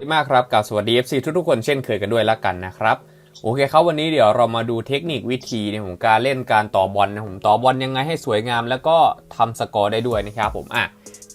ดีมากครับกับสวัสดี FC ทุกๆคนเช่นเคยกันด้วยละกันนะครับ โอเคครับวันนี้เดี๋ยวเรามาดูเทคนิควิธีในของการเล่นการต่อบอลนะผมต่อบอลยังไงให้สวยงาม แล้วก็ทำสกอร์ได้ด้วยนะครับผมอะ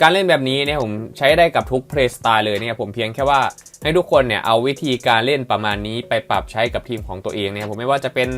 การเล่นแบบนี้เนี่ยผมใช้ได้กับทุกเพลย์สไตล์เลยเนะครับผมเพียงแค่ว่าให้ทุกคนเนี่ยเอาวิธีการเล่นประมาณนี้ไปปรับใช้กับทีมของตัวเองเนะครับผมไม่ว่าจะเป็น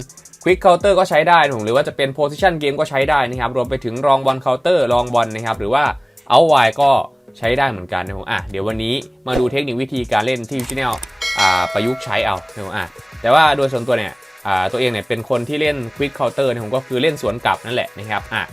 Quick Counter ก็ใช้ได้ผมหรือว่าจะเป็น Position Game ก็ใช้ได้นะครับรวมไปถึงรองบอลเคาน์เตอร์รองบอลนะครับหรือว่าเอาไวก็ ใช้ได้เหมือนกันนะผมอะเดี๋ยววันนี้มาดูเทคนิควิธีการเล่นที่ชิแนลอ่าประยุกต์ใช้เอานะผมอะแต่ว่าโดยส่วนตัวเนี่ยอ่าตัวเองเนี่ยเป็นคนที่เล่น Quick Counter นะผมก็คือเล่นสวนกลับนั่นแหละนะครับอะ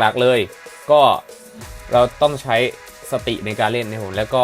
หลักๆเลยก็เราต้องใช้สติในการเล่นนะผมแล้วก็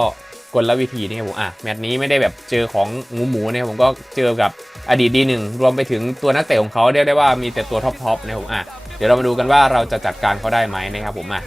กลวิธีนะครับผมอะแมตช์นี้ไม่ได้แบบเจอของหมูหมูนะครับผมก็เจอกับอดีตดีหนึ่งรวมไปถึงตัวนักเตะของเขาเรียกได้ว่ามีแต่ตัวท็อปๆนะครับผมอะเดี๋ยวเรามาดูกันว่าเราจะจัดการเขาได้ไหมนะครับผมอะ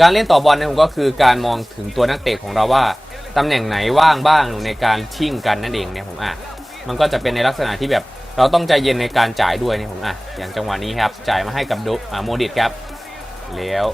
การเล่นต่อบอลเนี่ยผมก็คือการมองถึงตัวนักเตะของเราว่าตำแหน่งไหนว่างบ้างในการชิ่งกันนั่นเองเนี่ยผมอะมันก็จะเป็นในลักษณะที่แบบเราต้องใจเย็นในการจ่ายด้วยเนี่ยผมอะอย่างจังหวะนี้ครับ จ่ายมาให้กับโดอ่าโมดิตครับ แล้ว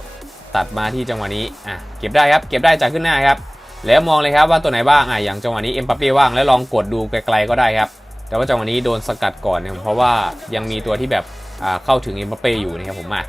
ตัดมาที่จังหวะนี้อะเก็บได้ครับ เก็บได้จากขึ้นหน้าครับ แล้วมองเลยครับว่าตัวไหนบ้างอะอย่างจังหวะนี้เอ็มปัปเป้ว่างแล้วลองกดดูไกลๆก็ได้ครับ แต่ว่าจังหวะนี้โดนสกัดก่อนเนี่ยเพราะว่ายังมีตัวที่แบบอ่าเข้าถึงเอ็มปัปเป้อยู่นะครับผมอะ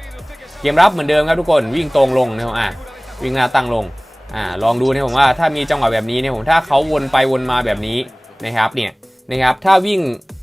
เกมรับเหมือนเดิมครับทุกคนวิ่งตรงลงนะครับอะวิ่งหน้าตั้งลงอ่าลองดูนะผมว่าถ้ามีจังหวะแบบนี้เนี่ยผมถ้าเขาวนไปวนมาแบบนี้นะครับเนี่ยนะครับถ้าวิ่ง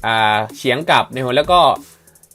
อ่าเฉียงกลับเนี่ยผมแล้วก็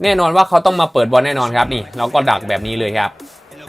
แน่นอนว่าเขาต้องมาเปิดบอลแน่นอนครับนี่เราก็ดักแบบนี้เลยครับ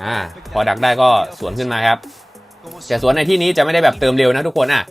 อ่าพอดักได้ก็สวนขึ้นมาครับแต่สวนในที่นี้จะไม่ได้แบบเติมเร็วนะทุกคนอะ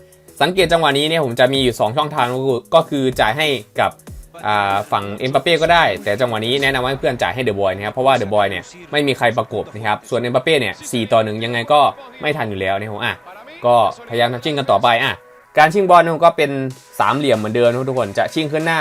สังเกตจังหวะนี้เนี่ยผมจะมีอยู่ 2 ช่องทางก็คือจ่ายให้กับ ฝั่งเอ็มบัปเป้ก็ได้ แต่จังหวะนี้แนะนำให้เพื่อนจ่ายให้เดอะบอยนะครับเพราะว่าเดอะบอยเนี่ยไม่มีใครประกบนะครับส่วนเอ็มบัปเป้เนี่ยสต่อหนึ่งยังไงก็ไม่ทันอยู่แล้วนะครับอะก็พยายามทำชิ่งกันต่อไปอะการชิ่งบอลเนี่ยก็เป็นสามเหลี่ยมเหมือนเดิมทุกคนจะชิ่งขึ้นหน้า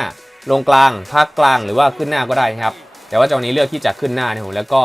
ลงกลางพักกลางหรือว่าขึ้นหน้าก็ได้ครับแต่ว่าจังหวะนี้เลือกที่จะขึ้นหน้านะครับแล้วก็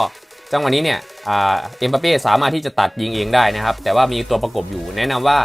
จังหวะนี้เนี่ยเอ็มบัปเป้สามารถที่จะตัดยิงเองได้นะครับแต่ว่ามีตัวประกบอยู่แนะนำว่า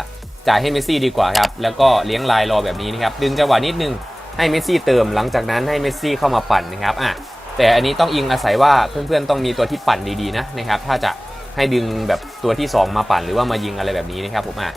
จ่ายให้เมสซี่ดีกว่าครับแล้วก็เลี้ยงลายรอแบบนี้นะครับดึงจังหวะนิดนึง ให้เมสซี่เติมหลังจากนั้นให้เมสซี่เข้ามาปั่นนะครับอะแต่อันนี้ต้องอิงอาศัยว่าเพื่อนๆต้องมีตัวที่ปั่นดีๆนะนะครับ ถ้าจะให้ดึงแบบตัวที่ 2 มาปั่นหรือว่ามายิงอะไรแบบนี้นะครับผมอะ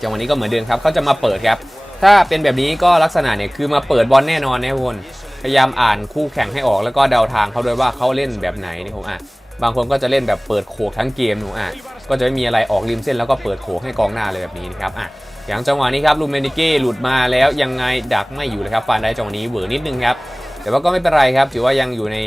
จังหวะนี้ก็เหมือนเดิมครับเขาจะมาเปิดครับ ถ้าเป็นแบบนี้ก็ลักษณะเนี่ยคือมาเปิดบอลแน่นอนนะทุกคนพยายามอ่านคู่แข่งให้ออกแล้วก็เดาทางเขาด้วยว่าเขาเล่นแบบไหนนี่ผมอะบางคนก็จะเล่นแบบเปิดโขกทั้งเกมหนูอะก็จะไม่มีอะไรออกริมเส้นแล้วก็เปิดโขกให้กองหน้าเลยแบบนี้นะครับอะ อย่างจังหวะนี้ครับลูเมนิเก้หลุดมาแล้วยังไงดักไม่อยู่เลยครับฟานได้จังหวะนี้เวอร์นิดนึงครับแต่ว่าก็ไม่เป็นไรครับ ถือว่ายังอยู่ใน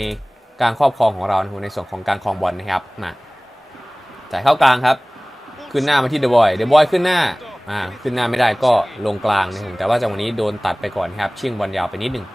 การครอบครองของเราในส่วนของการครองบอลนะครับมาจ่ายเข้ากลางครับ ขึ้นหน้ามาที่เดอะบอยเดอะบอยขึ้นหน้าอ่าขึ้นหน้าไม่ได้ก็ลงกลางนะครับแต่ว่าจังหวะนี้โดนตัดไปก่อนครับชิ่งบอลยาวไปนิดนึง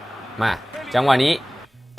มา จังหวะนี้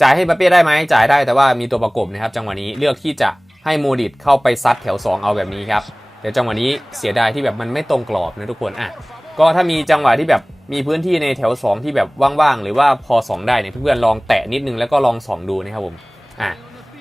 จ่ายให้บาเป้ได้ไหมจ่ายได้แต่ว่ามีตัวประกบนะครับ จังหวะนี้เลือกที่จะให้โมดิตเข้าไปซัดแถว 2 เอาแบบนี้ครับ แต่จังหวะนี้เสียดายที่แบบมันไม่ตรงกรอบนะทุกคนอะก็ถ้ามีจังหวะที่แบบมีพื้นที่ในแถว 2 ที่แบบว่างๆ หรือว่าพอ 2 ได้เนี่ยเพื่อนๆลองแตะนิดนึงแล้วก็ลองส่องดูนะครับผมอะ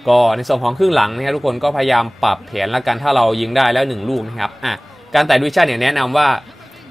ก็ในส่วนของครึ่งหลังนะครับทุกคนก็พยายามปรับแผนละกันถ้าเรายิงได้แล้ว 1 ลูกนะครับอะการแตะดิวิชั่นเนี่ยแนะนำว่า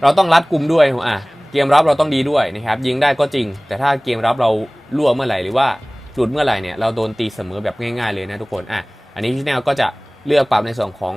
เราต้องรัดกลุ่มด้วยอะเกมรับเราต้องดีด้วยนะครับยิงได้ก็จริง แต่ถ้าเกมรับเรารั่วเมื่อไหร่หรือว่าหลุดเมื่อไหร่เนี่ยเราโดนตีเสมอแบบง่ายๆเลยนะทุกคนอะอันนี้ที่แนวก็จะเลือกปรับในส่วนของ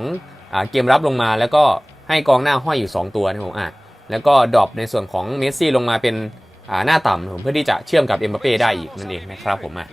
เกมรับลงมาแล้วก็ให้กองหน้าห้อยอยู่ 2 ตัวนะครับผมอะแล้วก็ดรอปในส่วนของเมสซี่ลงมาเป็นหน้าต่ำผมเพื่อที่จะเชื่อมกับเอ็มบัปเป้ได้อีกนั่นเองนะครับผมอะ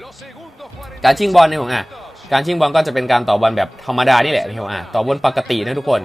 การชิงบอลเนี่ยผมอะการชิงบอลก็จะเป็นการต่อบอลแบบธรรมดานี่แหละนะครับอะต่อบอลปกตินะทุกคน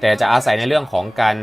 แต่จะอาศัยในเรื่องของการ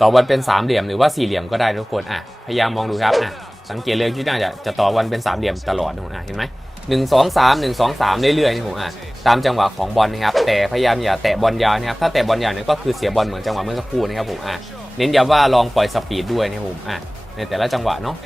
ต่อบอลเป็นสามเหลี่ยมหรือว่าสี่เหลี่ยมก็ได้ทุกคนอะพยายามมองดูครับอะสังเกตเลยที่น่าจะจะต่อบอลเป็นสามเหลี่ยมตลอดนะครับอะเห็นไหม หนึ่งสองสามหนึ่งสองสามเรื่อยๆนี่ผมอะตามจังหวะของบอลนะครับแต่พยายามอย่าแตะบอลยาวนะครับถ้าแตะบอลยาวเนี่ยก็คือเสียบอลเหมือนจังหวะเมื่อสักครู่นะครับผมอะเน้นย้ำว่าลองปล่อยสปีดด้วยนะครับผมอะในแต่ละจังหวะเนาะ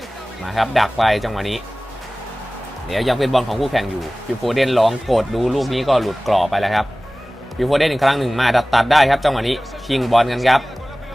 มาครับดักไปจังหวะนี้ เดี๋ยวยังเป็นบอลของคู่แข่งอยู่ฟิวโฟเดนลองกดดูลูกนี้ก็หลุดกรอบไปแล้วครับฟิวโฟเดนอีกครั้งหนึ่งมาตัดตัดได้ครับจังหวะนี้ชิงบอลกันครับ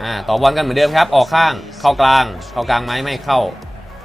อ่าต่อบอลกันเหมือนเดิมครับ ออกข้างเข้ากลาง เข้ากลางไหมไม่เข้า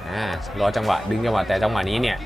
อ่ารอจังหวะดึงจังหวะแต่จังหวะนี้เนี่ย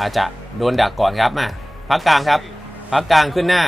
อาจจะโดนดักก่อนครับมาพักกลางครับพักกลางขึ้นหน้า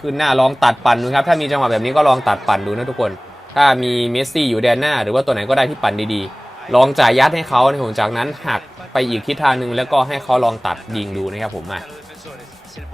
ขึ้นหน้าลองตัดปั่นดูครับถ้ามีจังหวะแบบนี้ก็ลองตัดปั่นดูนะทุกคน ถ้ามีเมสซี่อยู่แดนหน้า หรือว่าตัวไหนก็ได้ที่ปั่นดีๆ ลองจ่ายยัดให้เขาในผมจากนั้นหักไปอีกทิศทางหนึ่งแล้วก็ให้เขาลองตัดยิงดูนะครับผมมา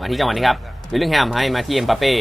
มาที่จังหวะนี้ครับวิลลิงแฮมให้มาที่เอ็มปาเป้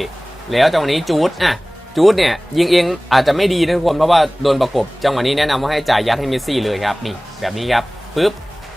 แล้วจังหวะนี้จูดอะจูดเนี่ยยิงเองอาจจะไม่ดีนะทุกคนเพราะว่าโดนประกบจังหวะนี้แนะนำว่าให้จ่ายยัดให้เมสซี่เลยครับนี่แบบนี้ครับปึ๊บ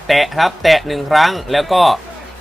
แตะครับ แตะหนึ่งครั้งแล้วก็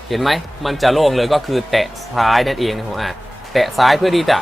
เห็นไหมมันจะโล่งเลยก็คือแตะซ้ายนั่นเองนะผมอะแตะซ้ายเพื่อที่จะ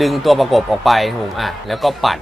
ดึงตัวประกบออกไปผมอะแล้วก็ปั่น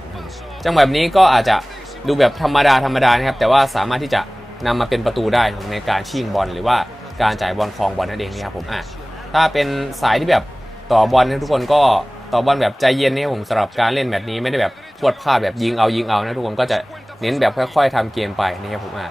จังหวะแบบนี้ก็อาจจะดูแบบธรรมดาธรรมดานะครับ แต่ว่าสามารถที่จะนำมาเป็นประตูได้ในการชิงบอลหรือว่าการจ่ายบอลคลองบอลนั่นเองนะครับผมอะถ้าเป็นสายที่แบบต่อบอลนะทุกคนก็ต่อบอลแบบใจเย็นนะครับผมสำหรับการเล่นแบบนี้ไม่ได้แบบพรวดพลาดแบบยิงเอายิงเอานะทุกคนก็จะเน้นแบบค่อย ๆทำเกมไปนะครับผมอะ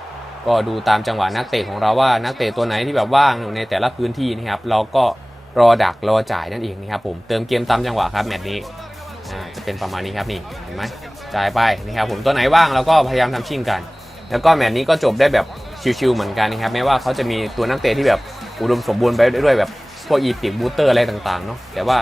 ก็ดูตามจังหวะนักเตะของเราว่านักเตะตัวไหนที่แบบว่างอยู่ในแต่ละพื้นที่นะครับเราก็รอดักรอจ่ายนั่นเองนะครับผมเติมเกมตามจังหวะครับแมตช์นี้จะเป็นประมาณนี้ครับนี่เห็นไหมจ่ายไปนะครับผมตัวไหนว่างเราก็พยายามทำชิ่งกัน แล้วก็แมตช์นี้ก็จบได้แบบชิวๆเหมือนกันนะครับแม้ว่าเขาจะมีตัวนักเตะที่แบบอุดมสมบูรณ์ไปด้วยแบบพวกอีพิกบูเตอร์อะไรต่างๆเนาะแต่ว่า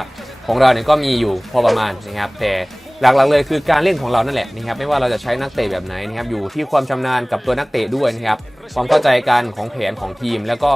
ของเราเนี่ยก็มีอยู่พอประมาณนะครับแต่ หลักๆเลยคือการเล่นของเรานั่นแหละนะครับไม่ว่าเราจะใช้นักเตะแบบไหนนะครับอยู่ที่ความชำนาญกับตัวนักเตะด้วยนะครับความเข้าใจกันของแผนของทีม แล้วก็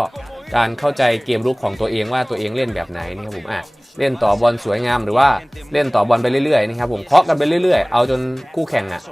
การเข้าใจเกมรุกของตัวเองว่าตัวเองเล่นแบบไหนนะครับผมอะเล่นต่อบอลสวยงามหรือว่าเล่นต่อบอลไปเรื่อยๆนะครับผมเคาะกันไปเรื่อยๆ เอาจนคู่แข่งอะ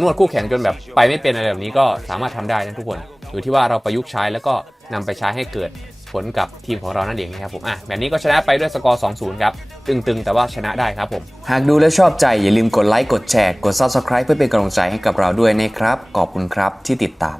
นวดคู่แข่งจนแบบไปไม่เป็นอะไรแบบนี้ก็สามารถทำได้นะทุกคน อยู่ที่ว่าเราประยุกต์ใช้แล้วก็นำไปใช้ให้เกิด ผลกับทีมของเรานั่นเองนะครับผมอะแบบนี้ก็ชนะไปด้วยสกอร์ 2-0 ครับตึงๆ แต่ว่าชนะได้ครับผม หากดูแล้วชอบใจอย่าลืมกดไลค์กดแชร์กด Subscribe เพื่อเป็นกำลังใจให้กับเราด้วยนะครับขอบคุณครับที่ติดตาม